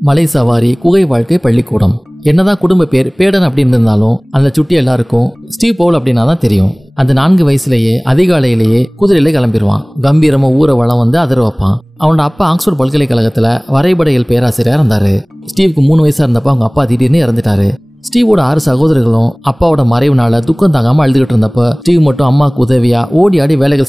மலை சவாரி குகை வாழ்க்கை பள்ளிக்கூடம். என்னதான் குடும்ப பேர் பேடன் அப்படின்னு இருந்தாலும் அந்த சுட்டி எல்லாருக்கும் ஸ்டீவ் போல் அப்படின்னா தான் தெரியும். அந்த நான்கு வயசுலேயே அதிகாலையிலேயே குதிரையில கிளம்பிடுவான் கம்பீரமா ஊரை வளம் வந்து அதிர வைப்பான். அவனோட அப்பா ஆக்ஸ்போர்ட் பல்கலைக்கழகத்துல வரைபடையல் பேராசிரியர் இருந்தாரு. ஸ்டீவுக்கு மூணு வயசா இருந்தப்ப அவங்க அப்பா திடீர்னு இறந்துட்டாரு. ஸ்டீவோட ஆறு சகோதரர்களும் அப்பாவோட மறைவுனால துக்கம் தாங்காம அழுதுகிட்டு இருந்தப்ப ஸ்டீவ் மட்டும் அம்மாவுக்கு உதவியா ஓடி ஆடி வேலைகள்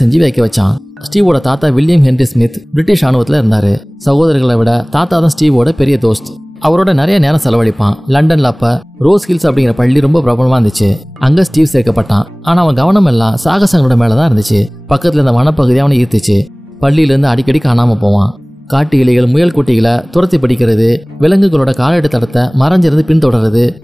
செஞ்சு வைக்க வச்சான். ஸ்டீவோட தாத்தா வில்லியம் ஹென்ரி ஸ்மித் பிரிட்டிஷ் ராணுவத்தில் இருந்தார். சகோதரர்களை விட தாத்தா தான் ஸ்டீவோட பெரிய தோஸ்த். அவரோட நிறைய நேரம் செலவழிப்பான். லண்டன்ல அப்ப ரோஸ் ஹில்ஸ் அப்படிங்கிற பள்ளி ரொம்ப பிரபலமா இருந்துச்சு. அங்க ஸ்டீவ் சேர்க்கப்பட்டான். ஆனா அவன் கவனம் எல்லாம் சாகசங்களோட மேலதான் இருந்துச்சு. பக்கத்துல இருந்த வனப்பகுதி அவனை ஈர்த்துச்சு. பள்ளியிலேருந்து அடிக்கடி காணாம போவான். காட்டு இலைகள் முயல் குட்டிகளை துரத்தி படிக்கிறது விலங்குகளோட காலடி தடத்தை மறைஞ்சிருந்து பின்தொடர்றது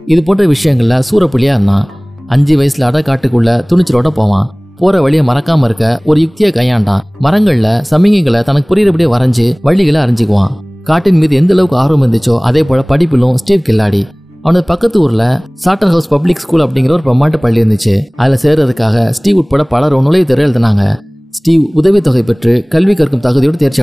இது போன்ற விஷயங்கள்ல சூறப்புலியா இருந்தான். அஞ்சு வயசுல அட காட்டுக்குள்ள துணிச்சலோட போவான். போற வழியை மறக்காம இருக்க ஒரு யுக்தியை கையாண்டான். மரங்கள்ல சமிகைகளை தனக்கு புரியுறபடியே வரைஞ்சு வழிகளை அறிஞ்சுக்குவான். காட்டின் மீது எந்த அளவுக்கு ஆர்வம் இருந்துச்சோ அதே போல படிப்பிலும் ஸ்டீவ் கில்லாடி. அவனது பக்கத்து ஊர்ல சாட்டர் ஹவுஸ் பப்ளிக் ஸ்கூல் அப்படிங்கிற ஒரு பிரம்மாண்ட பள்ளி இருந்துச்சு. அதுல சேர்றதுக்காக ஸ்டீவ் உட்பட பலரும் நுழைவு தேர்வு எழுதினாங்க. ஸ்டீவ் உதவித்தொகை பெற்று கல்வி கற்கும் தகுதியோடு தேர்ச்சி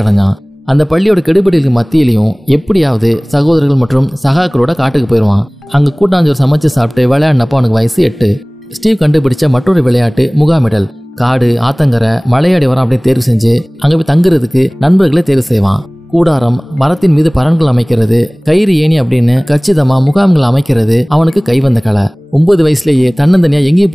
அடைஞ்சான். அந்த பள்ளியோட கெடுபிடிகளுக்கு மத்தியிலையும் எப்படியாவது சகோதரர்கள் மற்றும் சகாக்களோட காட்டுக்கு போயிடுவான் அங்க கூட்டாஞ்சோர் சமைச்சு சாப்பிட்டு விளையாடினப்போ அவனுக்கு வயசு எட்டு. ஸ்டீவ் கண்டுபிடிச்ச மற்றொரு விளையாட்டு முகாமிடல். காடு ஆத்தங்கரை மலையாடி வரம் அப்படியே தேர்வு செஞ்சு அங்கே போய் தங்குறதுக்கு நண்பர்களை தேர்வு செய்வான். கூடாரம் மரத்தின் மீது பரன்கள் அமைக்கிறது கயிறு ஏணி அப்படின்னு கச்சிதமா முகாம்கள் அமைக்கிறது அவனுக்கு கைவந்த கலை. ஒன்பது வயசுலேயே தன்னந்தனியா எங்கேயும்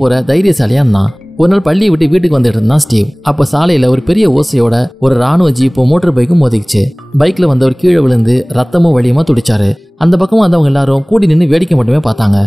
போற தைரியசாலியா இருந்தான் ஒரு நாள் பள்ளியை விட்டு வீட்டுக்கு வந்துட்டு இருந்தான் ஸ்டீவ். அப்போ சாலையில் ஒரு பெரிய ஓசையோட ஒரு ராணுவ ஜீப்பும் மோட்டர் பைக்கும் மோதிக்குச்சு. பைக்கில் வந்தவர் கீழே விழுந்து ரத்தமும் வழியுமா துடிச்சாரு. அந்த பக்கம் வந்தவங்க எல்லாரும் கூடி நின்று வேடிக்கை மட்டுமே பார்த்தாங்க.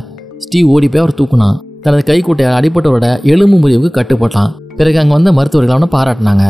ஸ்டீவ் ஓடி போய் அவர் தூக்குனான். தனது கைக்குட்டையால் அடிப்பட்டவரோட எலும்பு முறிவுக்கு கட்டுப்பட்டான். பிறகு அங்கே வந்த மருத்துவர்கள் அவனை பாராட்டினாங்க.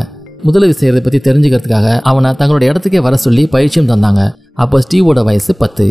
முதலுதவி செய்கிறத பற்றி தெரிஞ்சுக்கிறதுக்காக அவனை தங்களோட இடத்துக்கே வர சொல்லி பயிற்சியும் தந்தாங்க. அப்போ ஸ்டீவோட வயசு பத்து.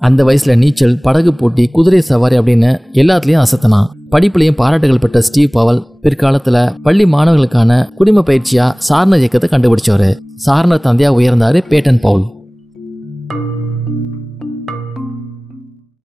அந்த வயசுல நீச்சல் படகு போட்டி குதிரை சவாரி அப்படின்னு எல்லாத்துலேயும் அசத்தினான். படிப்புலையும் பாராட்டுகள் பெற்ற ஸ்டீவ் பவல் பிற்காலத்தில் பள்ளி மாணவர்களுக்கான குடிம பயிற்சியாக சாரண இயக்கத்தை கண்டுபிடிச்சவர். சாரண தந்தையாக உயர்ந்தார் பேட்டன் பவுல்.